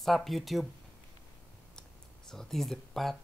Sup YouTube. So this is the part,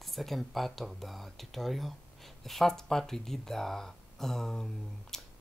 the second part of the tutorial. The first part we did the um,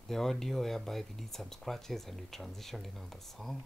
the audio whereby we did some scratches and we transitioned in on the song.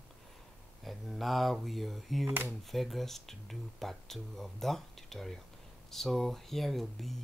And now we are here in Vegas to do part two of the tutorial. So here we'll be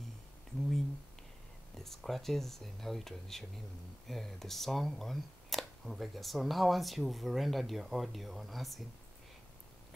doing the scratches and how you transition in uh, the song on on Vegas. So now once you've rendered your audio on Acid,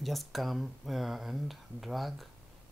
just come uh, and drag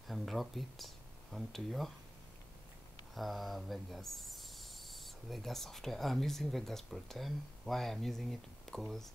and drop it onto your uh, Vegas Vegas software. I'm using Vegas Pro 10. Why I'm using it because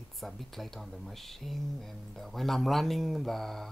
it's a bit light on the machine and uh, when I'm running the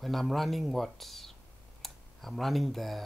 when I'm running what I'm running the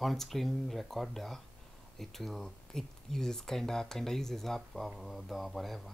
on-screen recorder it will it uses kinda kinda uses up of the whatever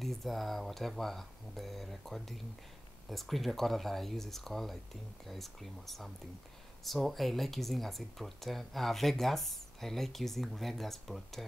these uh whatever the recording the screen recorder that I use is called I think ice cream or something. So I like using Acid Pro 10 uh, Vegas. I like using Vegas Pro 10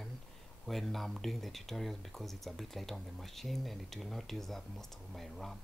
when I'm doing the tutorials because it's a bit light on the machine and it will not use up most of my RAM.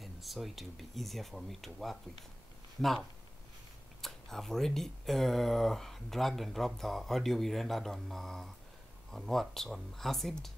And so it will be easier for me to work with. Now I've already uh, dragged and dropped the audio we rendered on uh, on what? On acid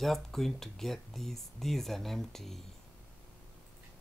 just going to get this this is an empty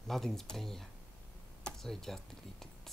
nothing's playing here. So I just delete it.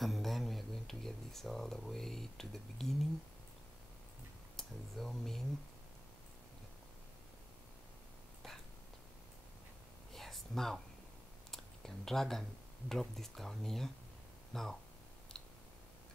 And then we are going to get this all the way to the beginning. Zoom in. Yes now. You can drag and drop this down here. Now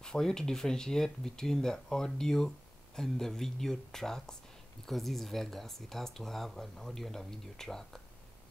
for you to differentiate between the audio and the video tracks because this Vegas it has to have an audio and a video track.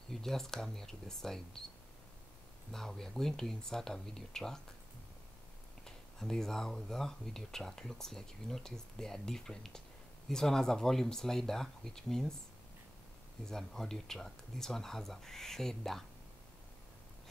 You just come here to the side. Now we are going to insert a video track and this is how the video track looks like. If you notice they are different. This one has a volume slider which means is an audio track. This one has a fader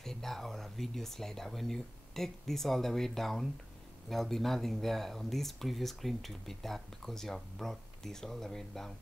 fader or a video slider. When you take this all the way down there'll be nothing there. On this previous screen it will be dark because you have brought this all the way down.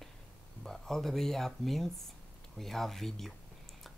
But all the way up means we have video.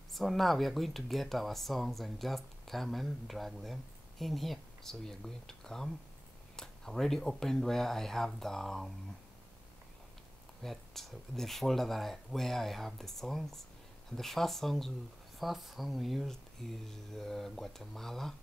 So now we are going to get our songs and just come and drag them in here. So we are going to come. I've already opened where I have the um, where the folder that I, where I have the songs. And the first songs first song we used is uh, Guatemala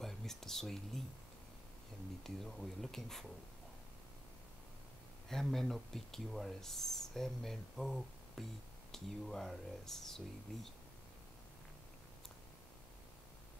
by Mr. Swae Lee and it is what we're looking for MNOPQRS MNOPQRS Swae Lee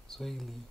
Swae Lee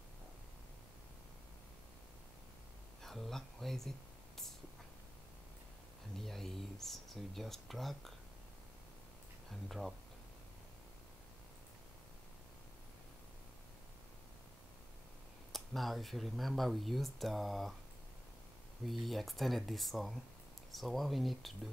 Allah, where is it? And here he is. So you just drag and drop. Now if you remember we used uh, we extended this song. So what we need to do,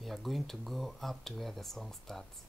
we are going to go up to where the song starts.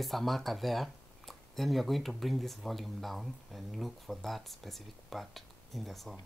Place a marker there. Then you're going to bring this volume down and look for that specific part in the song.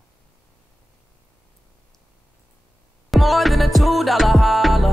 More than a two dollar holler.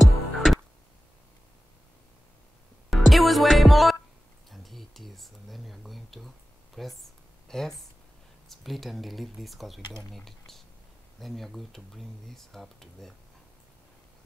It was way more. And here it is. And then you're going to press S, split and delete this because we don't need it. Then we are going to bring this up to there.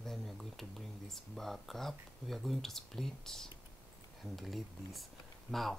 Then we are going to bring this back up. We are going to split and delete this. Now,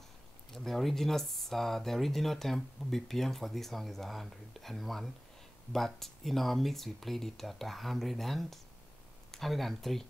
the original, uh, the original temp BPM for this song is 101. but in our mix we played it at 100 and 103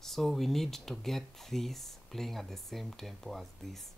so we need to get this playing at the same tempo as this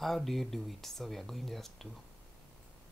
how do you do it so we are going just to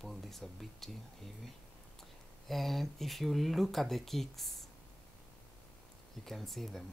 pull this a bit in here and if you look at the kicks you can see them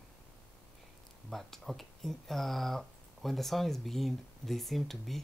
but okay in, uh, when the song is beginning they seem to be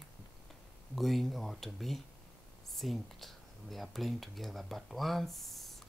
going or to be synced. They are playing together. But once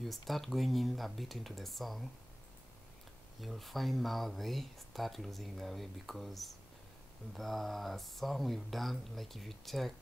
you start going in a bit into the song you'll find now they start losing their way because the song we've done like if you check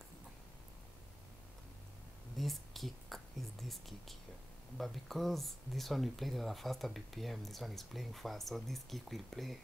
this kick is this kick here. But because this one we played at a faster bpm this one is playing fast so this kick will play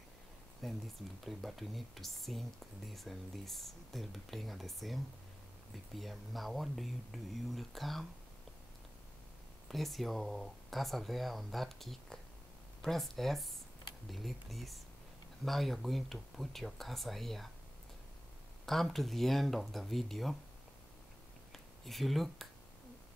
then this will play but we need to sync this and this. They'll be playing at the same bpm now what do you do? You will come place your cursor there on that kick press s delete this. Now you're going to put your cursor here. Come to the end of the video. If you look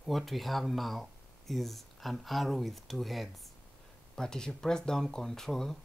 what we have now is an arrow with two heads. But if you press down control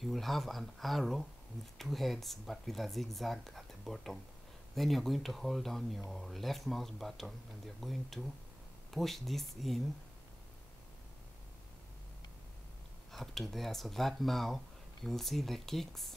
you will have an arrow with two heads but with a zigzag at the bottom. Then you're going to hold down your left mouse button and you're going to push this in up to there so that now you will see the kicks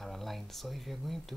are aligned. So if you're going to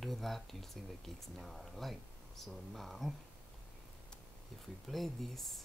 do that you'll see the kicks now are aligned. So now if we play this.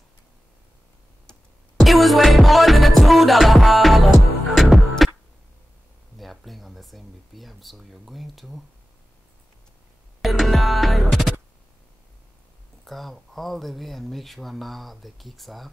It was way more than a two dollar holler. Are playing on the same bpm so you're going to come all the way and make sure now the kicks are,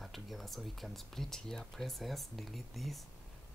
are together. So we can split here press s delete this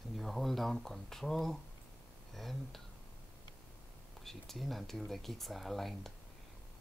and you hold down control and push it in until the kicks are aligned.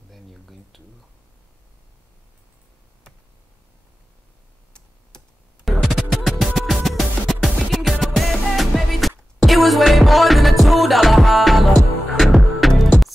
Then you're going to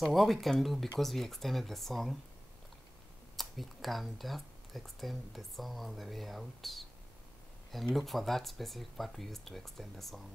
So what we can do because we extended the song, we can just extend the song all the way out and look for that specific part we used to extend the song.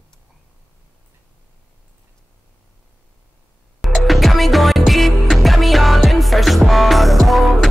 Got me going deep, got me all in fresh water. Hold.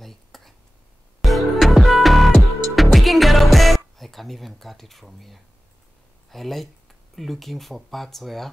Like We can get away. I can even cut it from here. I like looking for parts where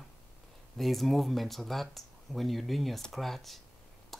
there is movement so that when you're doing your scratch,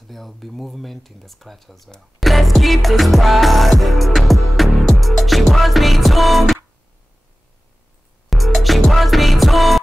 there will be movement in the scratch as well. Let's keep this private. She wants me to. She wants me to.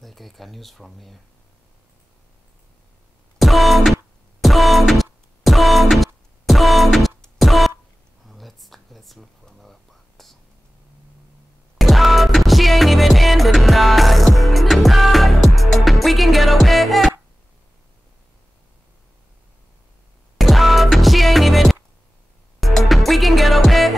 Like I can use from here. To. To. To. Let's let's look for another part.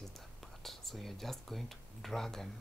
Use that part. So you're just going to drag and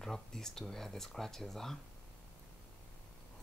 drop these to where the scratches are.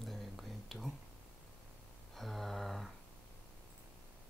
Then we're going to uh,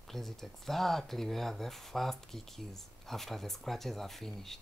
place it exactly where the first kick is after the scratches are finished.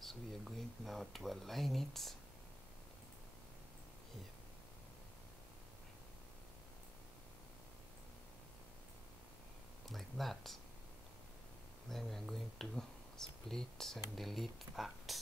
So we are going now to align it. Like that. Then we are split and delete that.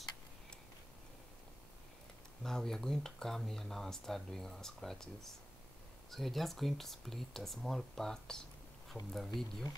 Now we are going to come here now and start doing our scratches. So you're just going to split a small part from the video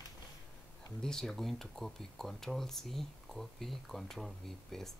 and this you're going to copy control C copy control V paste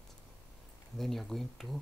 then you're going to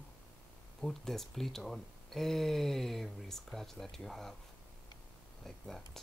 put the split on every scratch that you have like that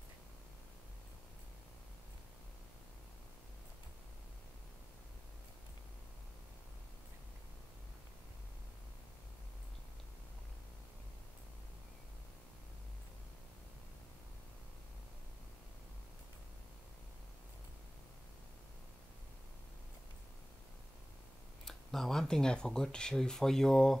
now one thing i forgot to show you for your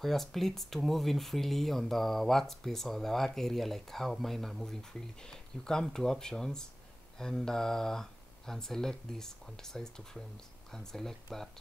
for your splits to move in freely on the workspace or the work area like how mine are moving freely you come to options and uh, and select this quantize to frames and select that.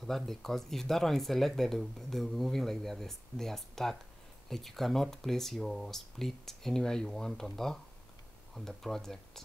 So that they cause if that one is selected they will, they will be moving like they are they are stuck. Like you cannot place your split anywhere you want on the on the project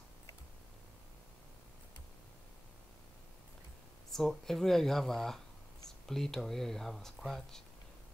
so everywhere you have a split or here you have a scratch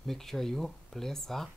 make sure you place a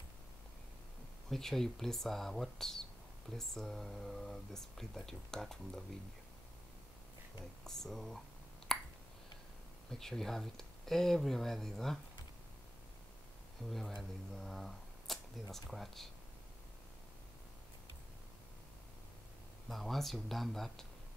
make sure you place a what place uh, the split that you cut from the video. Like so. Make sure you have it everywhere there's a everywhere there's a there's a scratch. Now once you've done that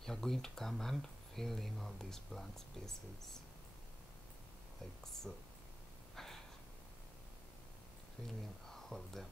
you're going to come and fill in all these blank spaces. Like so fill in all of them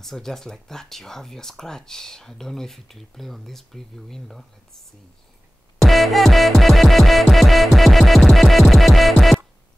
And so just like that, you have your scratch. I don't know if it will play on this preview window. Let's see.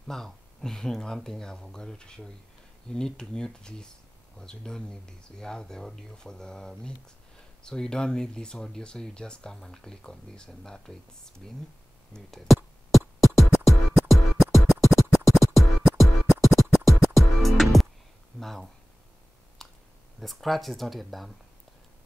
Now, one thing I forgot to show you. You need to mute this because we don't need this. We have the audio for the mix. So you don't need this audio. So you just come and click on this and that way it's been muted. The scratch is not yet done.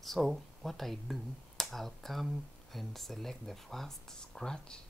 So what I do I'll come and select the first scratch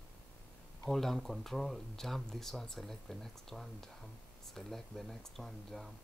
hold down control jump this one select the next one jump select the next one jump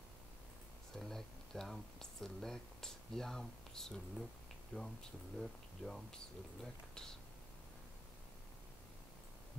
select jump select jump select jump select jump select.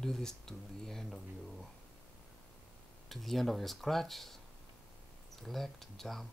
Do this to the end of your to the end of your scratch. Select jump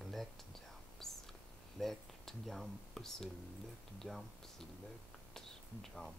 select jump select jump select jump select jump.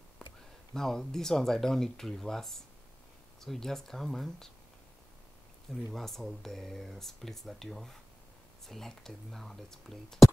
Now these ones i don't need to reverse. So you just come and reverse all the splits that you have selected now let's play it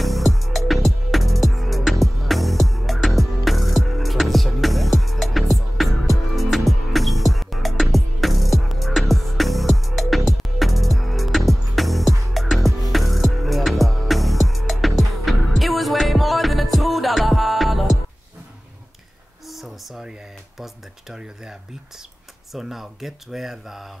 paused the tutorial there a bit. So now get where the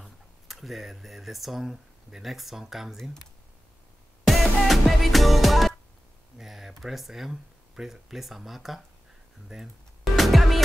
the the, the song, the next song comes in. Uh, press M, press, place a marker, and then and then we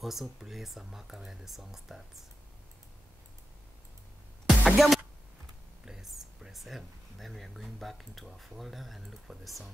also place a marker where the song starts. Get Press press M. Then we are going back into our folder and look for the song.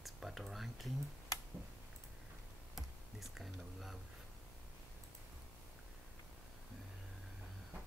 It's of ranking. This kind of love. Uh,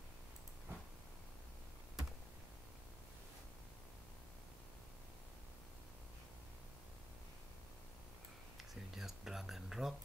so you just drag and drop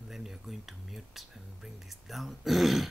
and then you're going to mute and bring this down and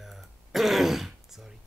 uh, sorry.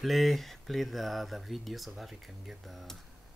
Play play the the video so that we can get the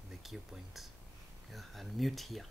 the cue point. Yeah and mute here.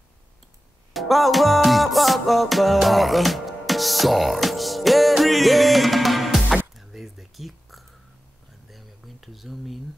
Whoa, whoa, whoa, whoa, whoa, whoa. SARS. Yeah, yeah. and there's the kick. And then we're going to zoom in.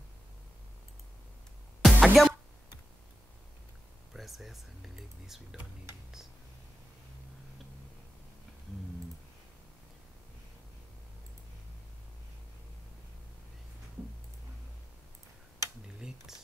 I get press S and delete this. We don't need it delete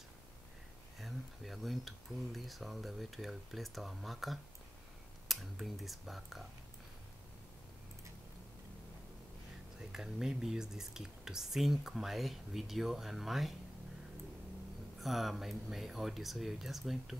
and we are going to pull this all the way to where we placed our marker and bring this back up. So I can maybe use this kick to sync my video and my uh, my, my audio. So you're just going to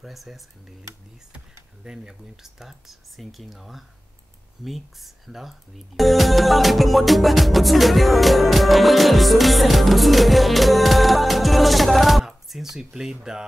press S and delete this and then we are going to start syncing our mix and our video since we played the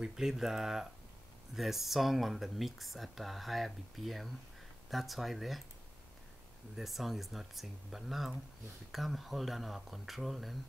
we played the the song on the mix at a higher bpm that's why the the song is not synced. But now if we come hold down our control and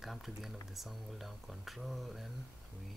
come to the end of the song hold down control and we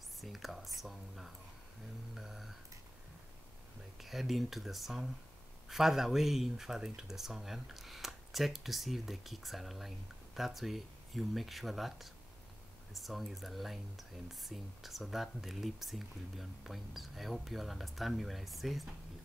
sync our song now. And uh, like head into the song further way in further into the song and check to see if the kicks are aligned. That way you make sure that the song is aligned and synced so that the lip sync will be on point. I hope you all understand me when i say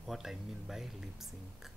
what i mean by lip sync.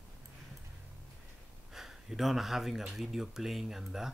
You don't having a video playing and the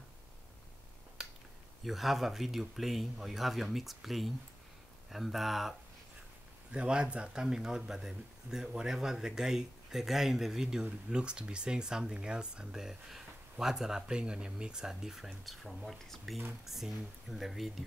you have a video playing or you have your mix playing and the the words are coming out but the, the whatever the guy the guy in the video looks to be saying something else and the words that are playing on your mix are different from what is being seen in the video.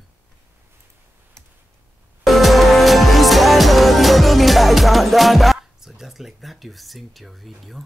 So just like that you've synced your video.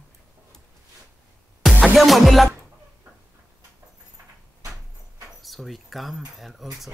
So we come and also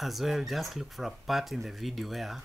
as well just look for a part in the video where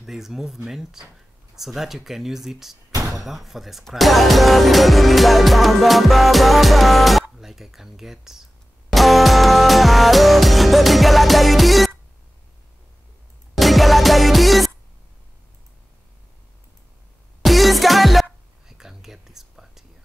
there is movement so that you can use it for the for the scratch like i can get. I can get this part here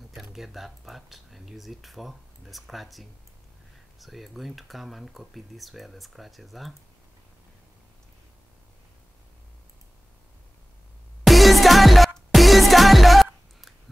you can get that part and use it for the scratching. So you're going to come and copy this where the scratches are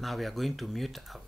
now we are going to mute uh,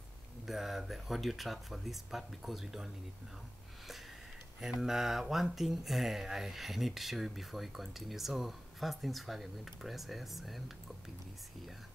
the the audio track for this part because we don't need it now. And uh, one thing uh, I, I need to show you before we continue. So first things first we're going to press S and copy this here.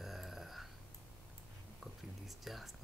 Uh, copy this just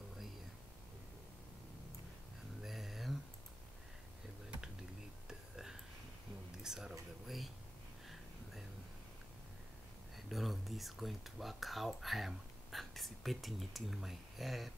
Know if this is going to work how I am anticipating it in my head.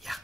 Yeah,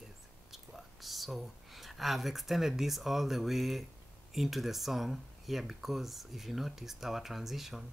yes, it works. So I've extended this all the way into the song here because if you noticed our transition,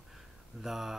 the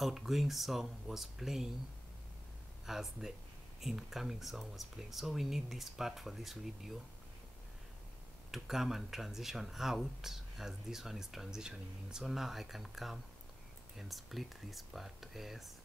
outgoing song was playing as the incoming song was playing. So we need this part for this video to come and transition out as this one is transitioning in. So now I can come and split this part S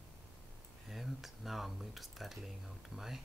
and now I'm going to start laying out my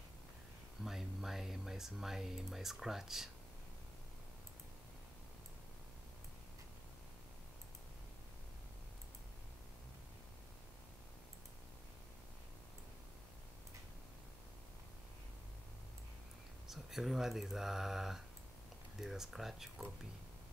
my my my my my scratch. So everywhere there's a there's a scratch copy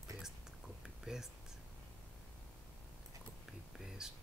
paste copy paste paste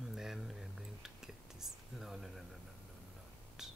and then we're going to get this no no no no no no not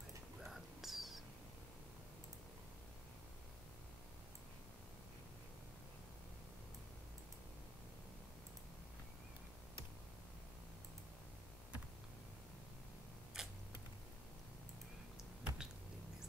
like that Not like this.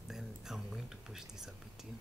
then I'm going to put push this a bit in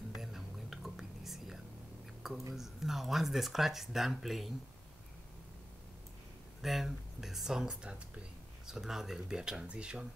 and then I'm going to copy this here because now once the scratch is done playing then the song starts playing. So now there will be a transition.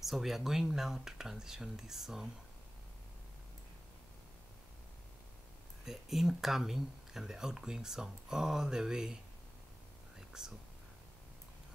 So we are going now to transition this song. The incoming and the outgoing song all the way like so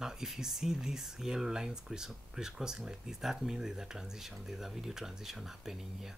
now if you see these yellow lines criss- crisscrossing like this that means there's a transition there's a video transition happening here.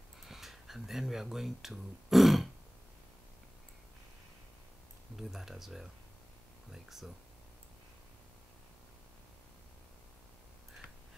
And then we are going to do that as well like so.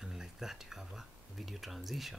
And like that you have a video transition.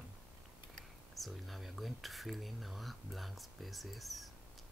So now we are going to fill in our blank spaces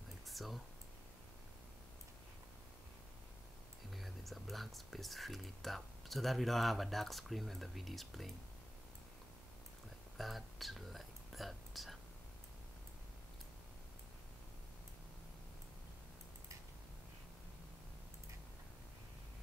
like so anywhere there's a blank space fill it up so that we don't have a dark screen when the video is playing. Like that like that.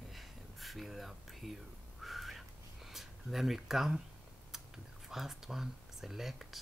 And fill up here. And then we come to the first one select.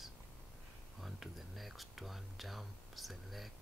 On to the next one jump select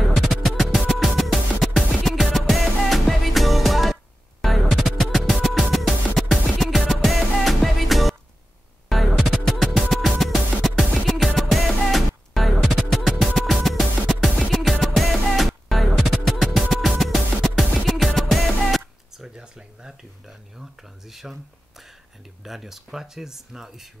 scratches. Now if you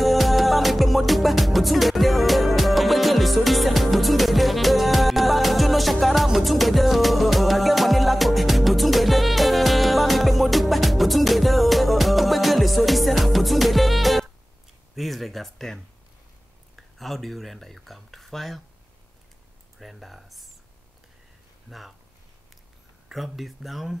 down,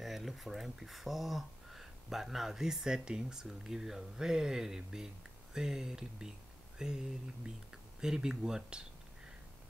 uh, look for MP4. But now these settings will give you a very big, very big, very big, very big what?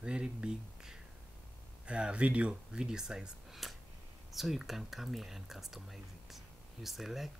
Very big uh, video video size. So you can come here and customize it. You select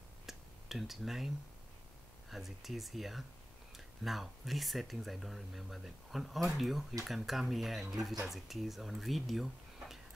29 as it is here now these settings i don't remember them on audio you can come here and leave it as it is on video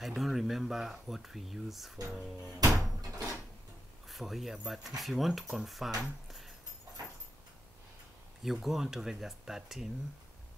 i don't remember what we use for for here but if you want to confirm you go on to vegas 13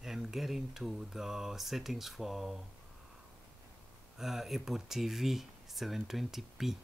and get into the settings for uh, apple tv 720p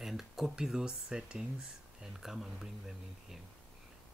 and copy those settings and come and bring them in here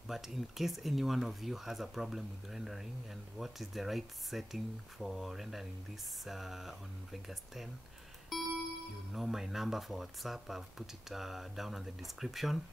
but in case any one of you has a problem with rendering and what is the right setting for rendering this uh, on Vegas 10 you know my number for WhatsApp. I've put it uh, down on the description.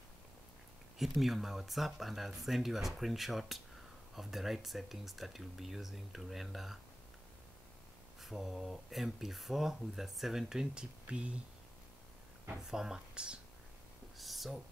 Hit me on my WhatsApp and I'll send you a screenshot of the right settings that you'll be using to render for MP4 with a 720p format. So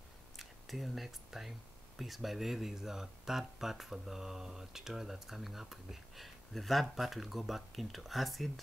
till next time peace by the way there is a third part for the tutorial that's coming up. With the, the third part will go back into acid.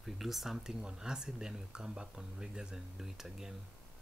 If we do something on acid then we'll come back on vegas and do it again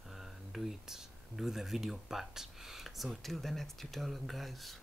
uh, do it do the video part. So till the next tutorial guys.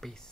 Peace